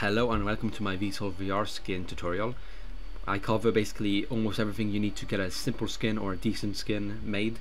Hello and welcome to my VTOL VR skin tutorial. I cover basically almost everything you need to get a simple skin or a decent skin made.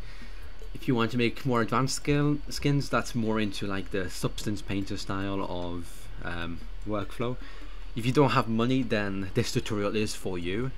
If you want to make more advanced skill, skins, that's more into like the substance painter style of um, workflow. If you don't have money then this tutorial is for you,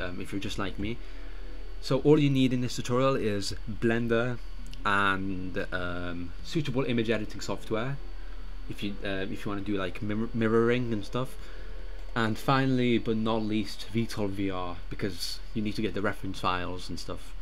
um, if you're just like me. So all you need in this tutorial is Blender and um, suitable image editing software if you uh, if you want to do like mir mirroring and stuff. And finally, but not least, VTOL VR because you need to get the reference files and stuff.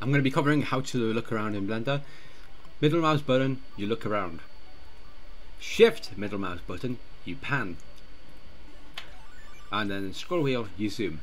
I'm going to be covering how to look around in Blender. Middle mouse button, you look around. Shift middle mouse button, you pan. And then scroll wheel, you zoom.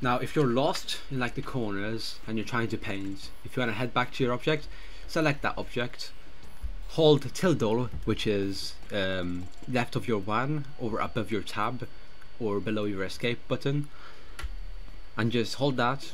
Now if you're lost in like the corners and you're trying to paint, if you want to head back to your object, select that object hold tilde which is um, left of your one or above your tab or below your escape button and just hold that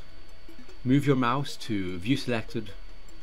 move your mouse to view selected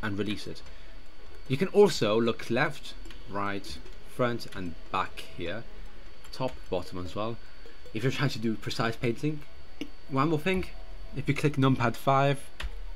and release it. You can also look left right front and back here top bottom as well if you're trying to do precise painting. One more thing if you click numpad 5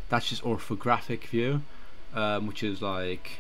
that's just orthographic view um, which is like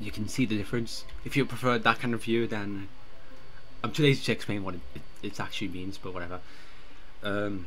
you can see the difference. If you prefer that kind of view, then I'm too lazy to explain what it, it, it actually means, but whatever. Um,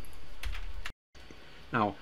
now,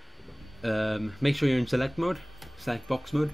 um, make sure you're in select mode, select box mode.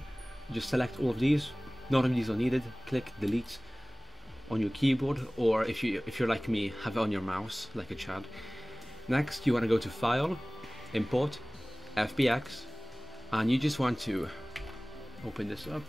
Just select all of these. None of these are needed. Click delete on your keyboard, or if you if you're like me, have it on your mouse like a Chad. Next, you want to go to File, Import, FBX, and you just want to open this up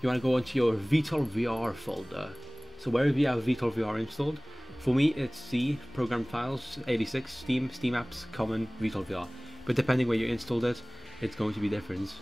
you want to go into your VTOL VR folder. So wherever you have VTOL VR installed, for me it's C, Program Files, 86, Steam, Steam Apps, Common, VTOL VR. But depending where you installed it, it's going to be different.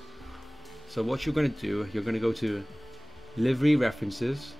So what you're going to do, you're going to go to Livery References.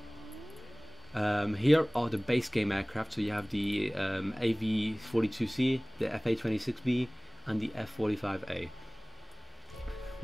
Um, here are the base game aircraft, so you have the um, AV-42C, the FA-26B, and the F-45A.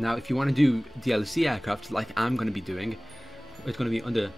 Now, if you want to do DLC aircraft, like I'm going to be doing, it's going to be under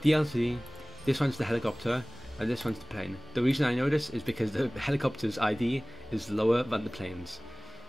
DLC, this one's the helicopter, and this one's the plane. The reason I know this is because the helicopter's ID is lower than the plane's.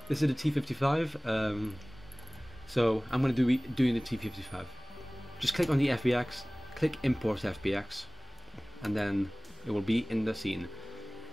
This is the T-55, um, so I'm going to do doing the T-55. Just click on the FBX, click Import FBX, and then it will be in the scene.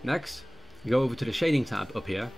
Next, go over to the Shading tab up here,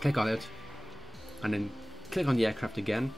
click on it, and then click on the aircraft again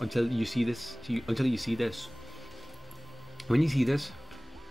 until you see this until you see this. When you see this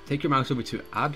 take your mouse over to add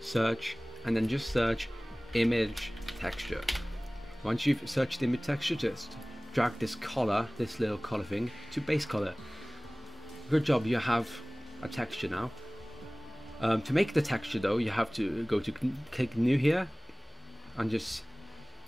search and then just search image texture. Once you've searched image texture just drag this color this little color thing to base color. Good job you have a texture now. Um, to make the texture though you have to go to click new here and just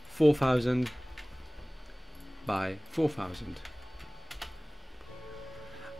4000 by 4000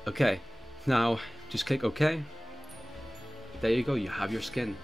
okay now just click OK. There you go you have your skin.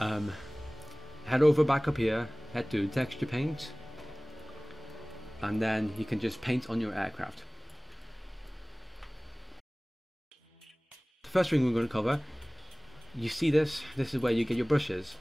Um, head over back up here head to texture paint and then you can just paint on your aircraft. The first thing we're going to cover you see this? This is where you get your brushes.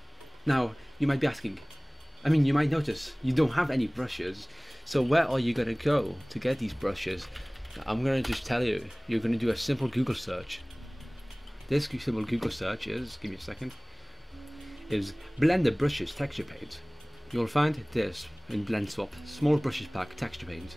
Now you might be asking I mean, you might notice you don't have any brushes. So where are you going to go to get these brushes? I'm going to just tell you, you're going to do a simple Google search. This simple Google search is, give me a second, is Blender Brushes Texture Paint. You'll find this in Blend Swap, Small Brushes Pack Texture Paint.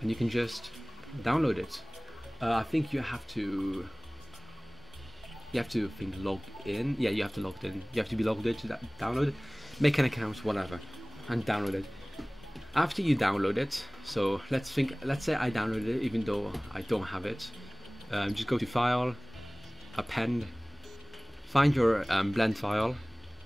And you can just download it. Uh, I think you have to you have to think log in yeah you have to log in you have to be logged in to download make an account whatever and download it. After you download it so let's think let's say I downloaded it even though I don't have it. Um, just go to file append find your um, blend file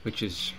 which is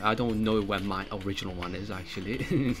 I don't know where my original one is actually.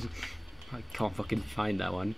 I can't fucking find that one.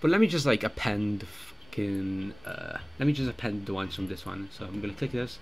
But let me just like append can uh, let me just append the ones from this one. So I'm to click this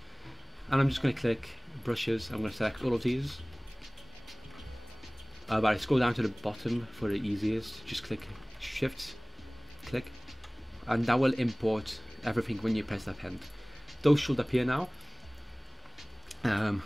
and I'm just to click brushes. I'm to select all of these uh, but I scroll down to the bottom for the easiest. Just click shift click and that will import everything when you press append those should appear now. Um,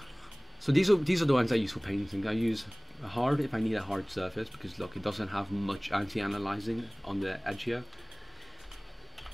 so these are these are the ones I use for painting. I use a hard if I need a hard surface because look it doesn't have much anti-aliasing on the edge here.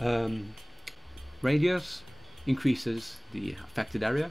Um, radius increases the affected area.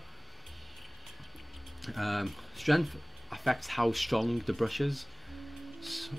Um, strength affects how strong the brush is.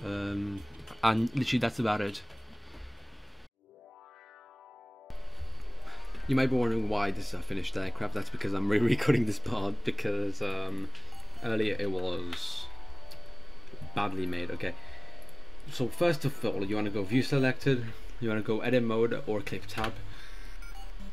Um, and literally that's about it. You might be wondering why this is a finished aircraft. That's because I'm re-recording this part because um, earlier it was badly made okay. So first of all you want to go view selected you want to go edit mode or click tab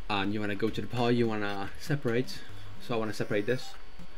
and you want to go to the part you want to separate. So I want to separate this.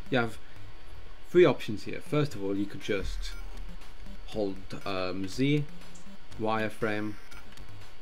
You have three options here. First of all you could just hold um, Z wireframe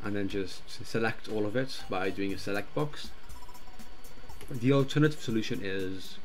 and then just select all of it by doing a select box. The alternative solution is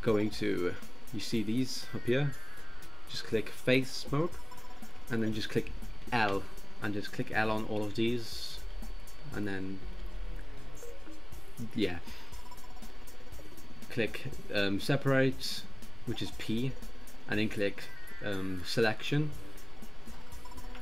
going to you see these up here. Just click face mode and then just click L and just click L on all of these and then yeah. Click um, separate which is P and then click um, selection.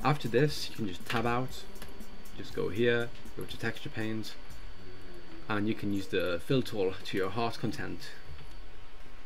After this you can just tab out just go here go to texture paint and you can use the fill tool to your heart content.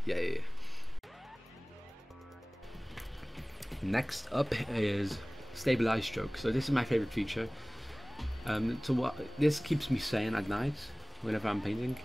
Yay. Next up is stabilize stroke. So this is my favorite feature. Um, so what this keeps me sane at night whenever I'm painting.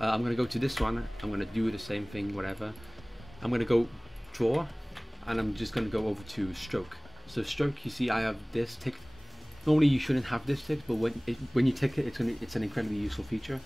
Uh, I'm gonna go to this one. I'm gonna do the same thing whatever I'm gonna go draw and I'm just gonna go over to stroke. So stroke you see I have this ticked normally you shouldn't have this ticked but when it, when you tick it it's, gonna, it's an incredibly useful feature.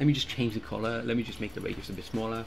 Let me just change the color. Let me just make the radius a bit smaller.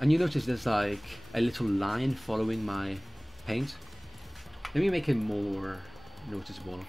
And you notice there's like a little line following my paint. Let me make it more noticeable.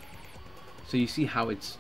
So you see how it's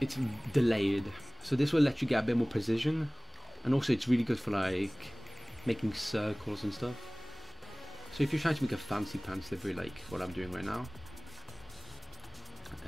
it's delayed. So this will let you get a bit more precision and also it's really good for like making circles and stuff so if you're trying to make a fancy pants livery like what I'm doing right now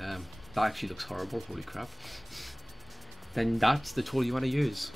um, that actually looks horrible holy crap then that's the tool you want to use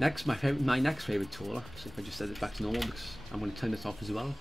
Next, my favorite, my next favorite tool. So if I just set it back to normal, because I'm going to turn this off as well.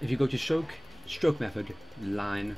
If you go to stroke, stroke method, line,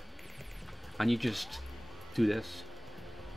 and you just do this.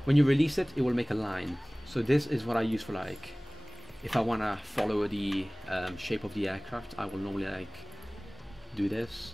When you release it, it will make a line. So this is what I use for like, if I want to follow the um, shape of the aircraft, I will normally like do this.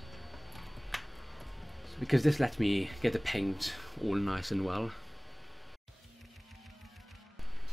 Because this lets me get the paint all nice and well.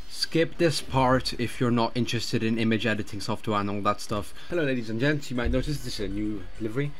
skip this part if you're not interested in image editing software and all that stuff. Hello ladies and gents, you might notice this is a new livery.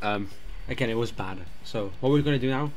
Um, again, it was bad. So what we're going to do now,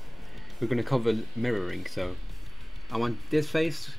we're going to cover mirroring. So I want this face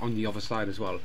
on the other side as well.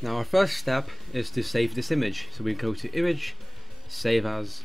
Now our first step is to save this image. So we go to image, save as,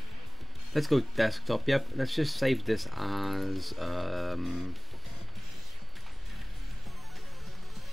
let's go desktop, yep, let's just save this as, um,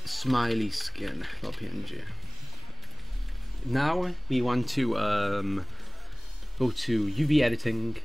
smiley skin png now we want to um, go to UV editing.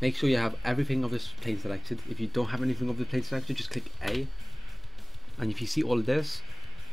Make sure you have everything of this plane selected. If you don't have anything of the plane selected just click A and if you see all of this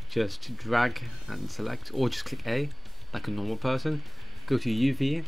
just drag and select or just click A like a normal person. Go to UV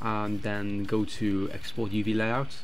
and then go to export UV layout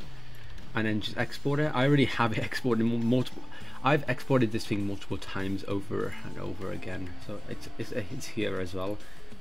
and then just export it. I already have it exported multiple I've exported this thing multiple times over and over again. So it's, it's, it's here as well.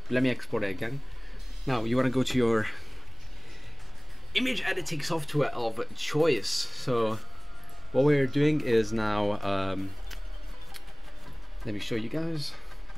Let me export it again. Now you want to go to your image editing software of choice. So what we're doing is now um, let me show you guys.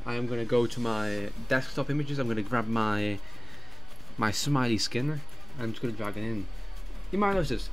I am gonna go to my desktop images. I'm gonna grab my my smiley skin. I'm just gonna drag it in. You might notice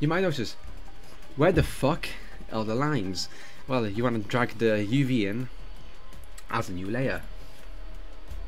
you might notice where the fuck are the lines? Well, you want to drag the UV in as a new layer.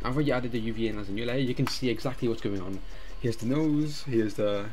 After you added the UV in as a new layer, you can see exactly what's going on. Here's the nose, here's the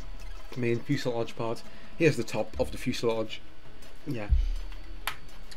main fuselage part, here's the top of the fuselage. Yeah.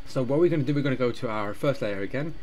So what we're going to do, we're going to go to our first layer again,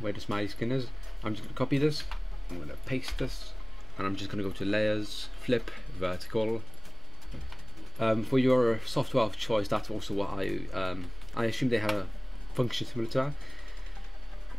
where the smiley skin is. I'm just going to copy this, I'm going to paste this, and I'm just going to go to layers, flip, vertical, Um, for your software of choice, that's also what I um, I assume they have a function similar to that.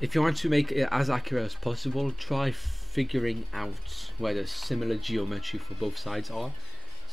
If you want to make it as accurate as possible, try figuring out where the similar geometry for both sides are.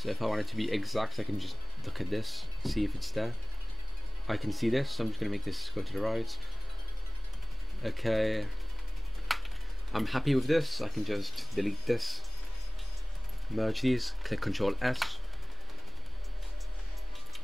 So if I want it to be exact, I can just look at this, see if it's there. I can see this, so I'm just going to make this go to the right. Okay, I'm happy with this, I can just delete this, merge these, click Control S.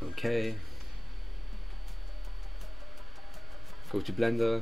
Okay. Go to Blender.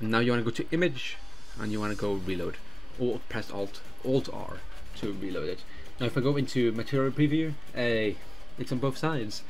Now you want to go to Image, and you want to go Reload or press Alt Alt R to reload it. Now if I go into Material Preview, hey, it's on both sides.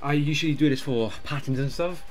I usually do this for patterns and stuff.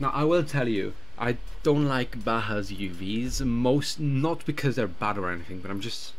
Now I will tell you, I don't like Baha's UVs, most not because they're bad or anything, but I'm just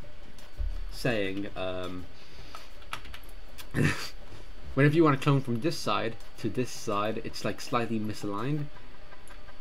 saying um, whenever you want to clone from this side to this side, it's like slightly misaligned.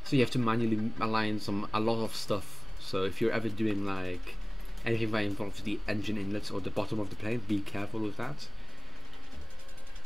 So you have to manually align some a lot of stuff so if you're ever doing like anything that involves the engine inlets or the bottom of the plane, be careful with that.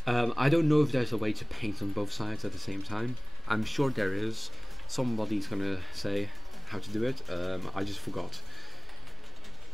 Um, I don't know if there's a way to paint on both sides at the same time. I'm sure there is. Somebody's gonna say how to do it. Um, I just forgot.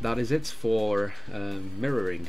That is it for um, mirroring.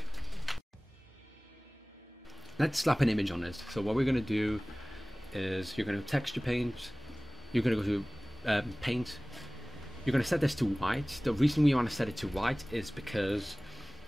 Let's slap an image on this. So what we're gonna do is you're gonna texture paint. You're gonna go to um, paint you're going to set this to white. The reason we want to set it to white is because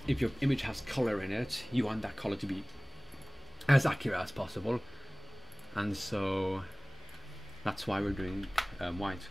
if your image has color in it, you want that color to be as accurate as possible. And so that's why we're doing um, white.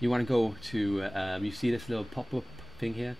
You want to go to, um, you see this little pop-up thing here?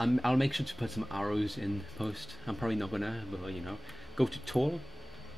I'm, I'll make sure to put some arrows in post. I'm probably not gonna, but you know. Go to tool,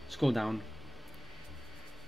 scroll down,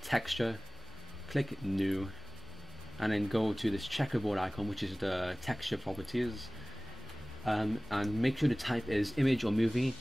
texture, click new, and then go to this checkerboard icon which is the texture properties. Um, and make sure the type is image or movie.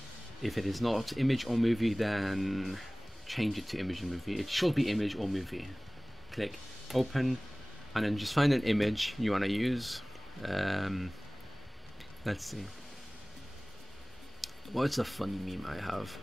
If it is not image or movie then change it to image and movie. It should be image or movie. Click open and then just find an image you want to use. Um, let's see. What's a funny meme I have?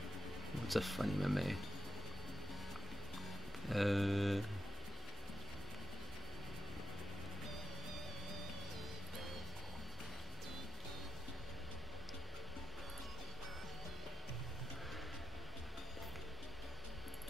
What's a funny meme uh,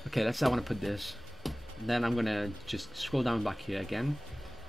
Okay, let's say I want to put this. Then I'm going to just scroll down back here again.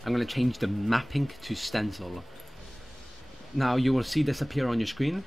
I'm going to change the mapping to stencil. Now you will see this appear on your screen.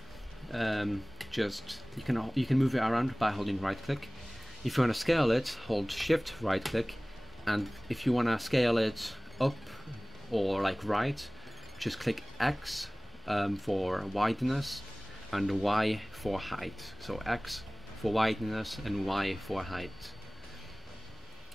Um, just you can you can move it around by holding right click. If you want to scale it, hold shift right click, and if you want to scale it up or like right, just click X um, for wideness and Y for height. So X for wideness and Y for height.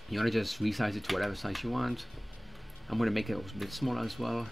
You want to just resize it to whatever size you want. I'm going to make it a bit smaller as well.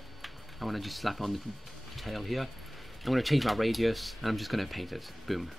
I want to just slap on the tail here. I'm going to change my radius and I'm just going to paint it. Boom.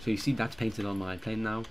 So you see that's painted on my plane now.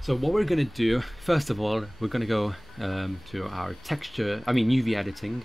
So what we're going to do, first of all, we're going to go um, to our texture, I mean UV editing.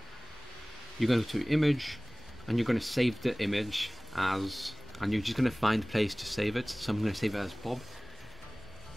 You're going to image and you're going to save the image as and you're just going to find a place to save it. So I'm going to save it as Bob.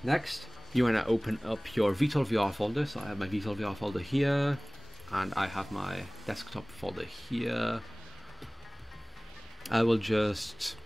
Next you want to open up your VTOL VR folder. So I have my VTOL VR folder here and I have my desktop folder here. I will just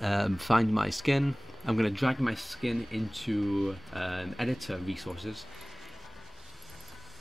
um, find my skin. I'm going to drag my skin into um, editor resources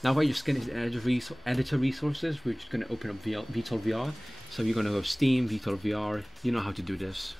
now while your skin is in editor, editor resources, we're just going to open up VTOL VR. So you're going to go Steam, VTOL VR, you know how to do this.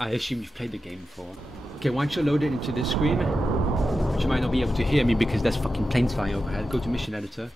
I assume you've played the game before. Okay, once you're loaded into this screen, which you might not be able to hear me because there's fucking planes flying overhead, go to Mission Editor.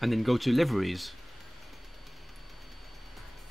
And then go to Liveries.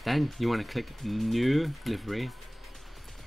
Then you want to click New Livery.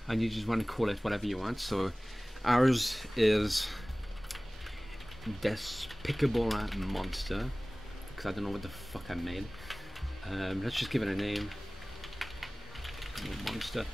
And you just want to call it whatever you want. So ours is Despicable Monster because I don't know what the fuck I made. Um, let's just give it a name. Monster.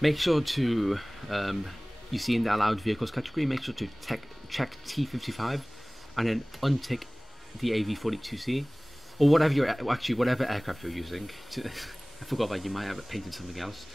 Make sure to, um, you see in the allowed vehicles category, make sure to check T55 and then untick the AV42C or whatever you're actually whatever aircraft you're using. To I forgot that you might have painted something else.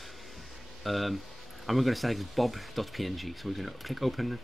Um, and we're going to select bob.png. So we're going to click open.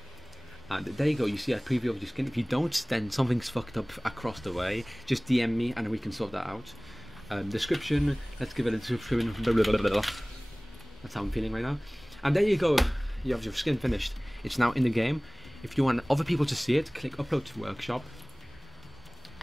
And there you go, you see a preview of your skin. If you don't, then something's fucked up across the way. Just DM me and we can sort that out. Um, description, let's give it a description. That's how I'm feeling right now. And there you go, you have your skin finished. It's now in the game. If you want other people to see it, click upload to workshop.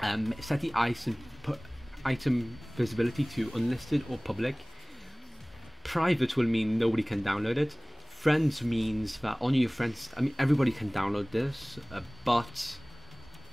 Um, set the item, item visibility to unlisted or public. Private will mean nobody can download it. Friends means that only your friends, I mean everybody can download this, uh, but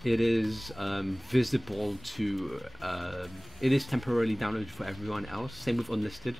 it is um, visible to, uh, it is temporarily downloaded for everyone else. Same with unlisted.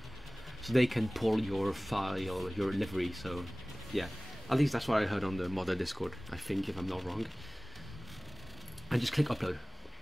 So they can pull your file, your livery, so yeah. At least that's what I heard on the modder Discord, I think, if I'm not wrong. And just click upload.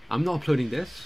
I'm not uploading this.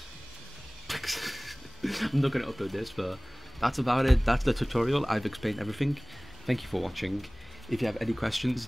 I'm not going to upload this, but that's about it. That's the tutorial. I've explained everything. Thank you for watching. If you have any questions,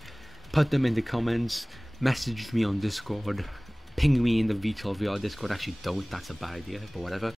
put them in the comments. Message me on Discord. Ping me in the VTOL VR Discord. Actually, don't. That's a bad idea, but whatever.